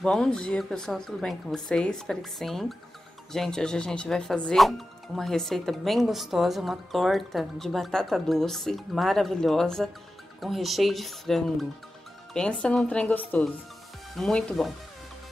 Bom dia, pessoal, tudo bem com vocês? Espero que sim. Gente, hoje a gente vai fazer uma receita bem gostosa, uma torta de batata doce, maravilhosa, com recheio de frango. Pensa num trem gostoso, muito bom.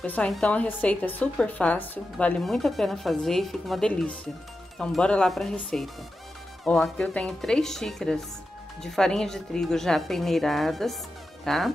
Pessoal, então a receita é super fácil, vale muito a pena fazer e fica uma delícia. Então, bora lá para a receita. Ó, aqui eu tenho três xícaras de farinha de trigo já peneiradas, tá?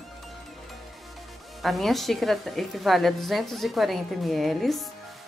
A minha xícara equivale a 240 ml,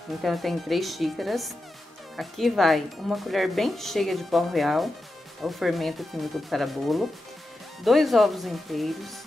então eu tenho três xícaras. Aqui vai uma colher bem cheia de pó real, o fermento químico para bolo, dois ovos inteiros.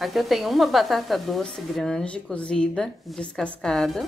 Aqui eu tenho uma batata doce grande, cozida, descascada.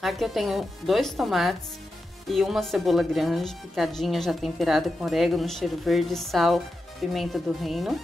Aqui eu tenho dois tomates e uma cebola grande, picadinha, já temperada com orégano, cheiro verde, sal, pimenta do reino.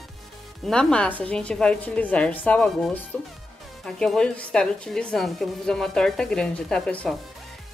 Na massa a gente vai utilizar sal a gosto, Aqui eu vou estar utilizando, que eu vou fazer uma torta grande, tá, pessoal?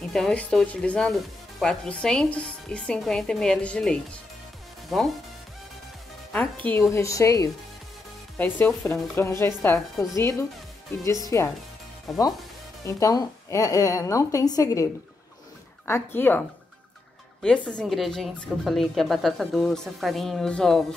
Então, eu estou utilizando 450 ml de leite, tá bom? Aqui o recheio vai ser o frango. O frango já está cozido e desfiado, tá bom? Então, é, é, não tem segredo. Aqui, ó, esses ingredientes que eu falei, que é a batata doce, a farinha, os ovos,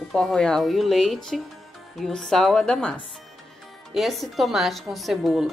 o pó royal e o leite e o sal é da massa. Esse tomate com cebola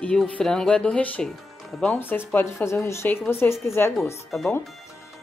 e o frango é do recheio, tá bom? Vocês podem fazer o recheio que vocês quiserem gosto, tá bom?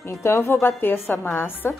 Então, eu vou bater essa massa,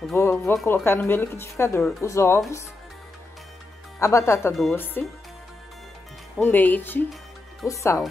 vou, vou colocar no meu liquidificador os ovos, a batata doce, o leite, o sal.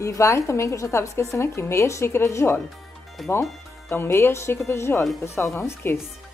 E vai também, que eu já tava esquecendo aqui, meia xícara de óleo, tá bom? Então, meia xícara de óleo, pessoal, não esqueça.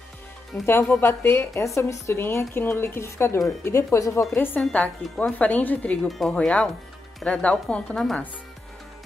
Então, eu vou bater essa misturinha aqui no liquidificador. E depois eu vou acrescentar aqui com a farinha de trigo e o pó royal para dar o ponto na massa.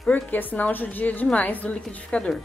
Porque senão judia demais do liquidificador,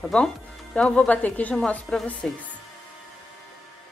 tá bom? Então, eu vou bater aqui e já mostro para vocês.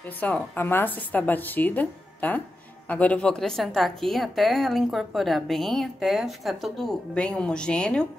Pessoal, a massa está batida, tá? Agora eu vou acrescentar aqui até ela incorporar bem, até ficar tudo bem homogêneo.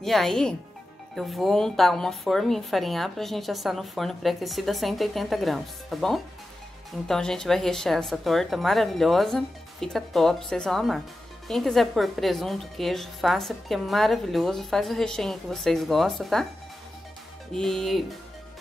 E aí, eu vou untar uma forma e enfarinhar pra gente assar no forno pré-aquecido a 180 graus, tá bom? Então, a gente vai rechear essa torta maravilhosa, fica top, vocês vão amar. Quem quiser pôr presunto, queijo, faça, porque é maravilhoso, faz o recheio que vocês gostam, tá? E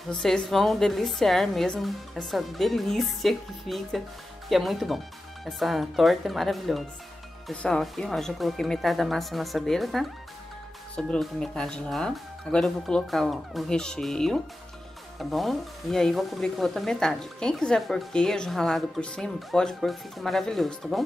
vocês vão deliciar mesmo essa delícia que fica, que é muito bom. Essa torta é maravilhosa. Pessoal, aqui ó, já coloquei metade da massa na assadeira, tá? Sobrou outra metade lá. Agora eu vou colocar ó, o recheio, tá bom? E aí vou cobrir com outra metade. Quem quiser pôr queijo ralado por cima, pode pôr fica maravilhoso, tá bom?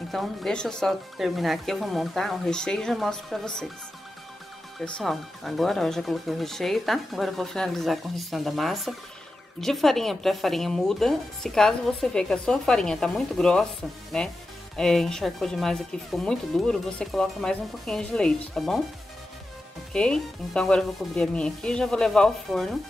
Então, deixa eu só terminar aqui, eu vou montar o recheio e já mostro pra vocês. Pessoal, agora ó, eu já coloquei o recheio, tá? Agora eu vou finalizar com o restante da massa. De farinha para farinha muda, se caso você ver que a sua farinha tá muito grossa, né? É, encharcou demais aqui, ficou muito duro, você coloca mais um pouquinho de leite, tá bom? Ok? Então, agora eu vou cobrir a minha aqui e já vou levar ao forno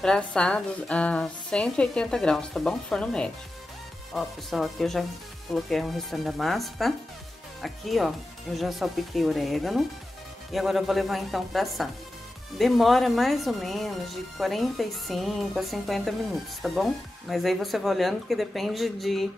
para assar a 180 graus, tá bom? Forno médio. Ó, pessoal, aqui eu já coloquei o restante da massa, tá? Aqui, ó, eu já salpiquei orégano e agora eu vou levar então para assar. Demora mais ou menos de 45 a 50 minutos, tá bom? Mas aí você vai olhando porque depende de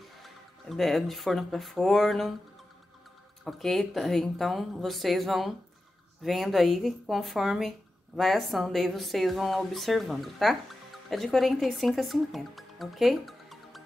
de forno para forno, ok? Então, vocês vão vendo aí conforme vai assando, aí vocês vão observando, tá? É de 45 a 50, ok?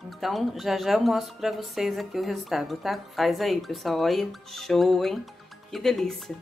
Então, já já eu mostro pra vocês aqui o resultado, tá? Faz aí, pessoal, olha, show, hein? Que delícia,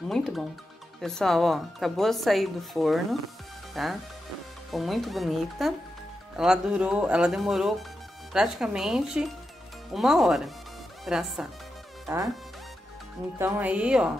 muito bom. Pessoal, ó, acabou de sair do forno, tá? Ficou muito bonita. Ela durou, ela demorou praticamente uma hora para assar, tá? Então aí, ó,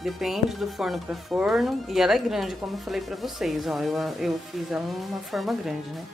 depende do forno para forno. E ela é grande, como eu falei pra vocês, ó. Eu, eu fiz ela numa forma grande, né?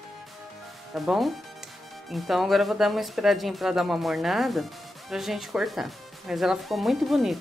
Tá bom? Então agora eu vou dar uma esperadinha pra dar uma mornada pra gente cortar. Mas ela ficou muito bonita.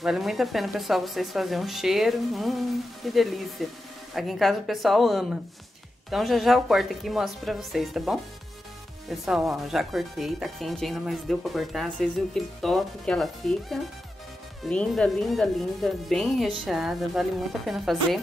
Vale muito a pena, pessoal, vocês fazerem um cheiro. Hum, que delícia. Aqui em casa o pessoal ama. Então já já eu corto aqui e mostro pra vocês, tá bom? Pessoal, ó, já cortei, tá quente ainda, mas deu pra cortar. Vocês viram que top que ela fica. Linda, linda, linda, bem recheada, vale muito a pena fazer.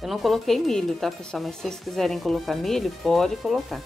Eu não coloquei milho, tá, pessoal? Mas se vocês quiserem colocar milho, pode colocar.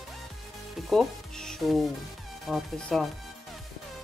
Ficou show. Ó, pessoal,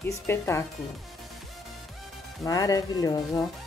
espetáculo. Maravilhosa, ó.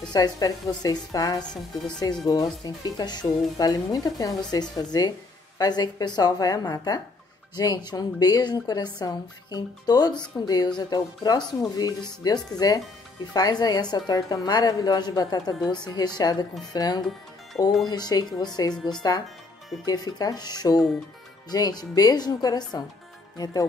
Pessoal, espero que vocês façam, que vocês gostem, fica show, vale muito a pena vocês fazer. Faz aí que o pessoal vai amar, tá? Gente, um beijo no coração, fiquem todos com Deus, até o próximo vídeo, se Deus quiser. E faz aí essa torta maravilhosa de batata doce recheada com frango ou o recheio que vocês gostar, porque fica show. Gente, beijo no coração e até o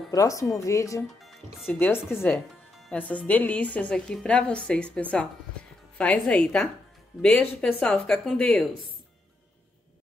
próximo vídeo, se Deus quiser. Essas delícias aqui pra vocês, pessoal. Faz aí, tá? Beijo, pessoal. Fica com Deus.